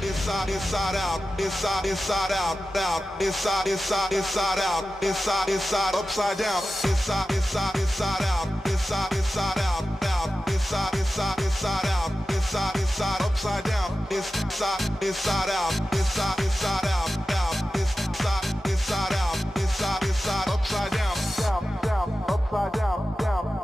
inside, inside, inside out, inside, inside out, out, inside, inside, inside out, inside, inside, upside down, inside, inside, inside out, inside, inside out, out, inside, inside, inside out, inside, inside, upside down, inside, inside out, inside, inside out, out, inside, inside out, inside, inside, upside down, down, down, upside down, down,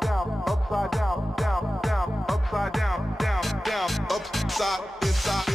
down, upside down, down, down, upside down, down, down, upside, inside,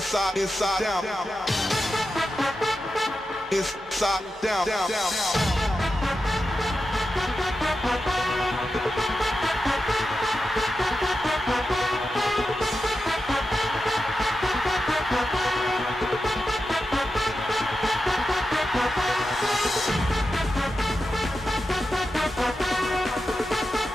inside, inside, down, inside, down, down, down.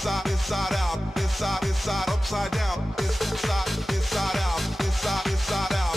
Inside, inside, out, inside, inside, upside down, inside, inside out, inside, inside out,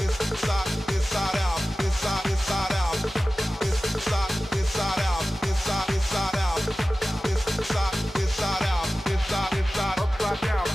inside, inside out, inside, inside out, inside, inside out, inside, inside out, inside, inside out, inside, inside, upside down.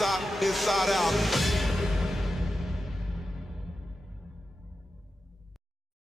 Inside, inside out.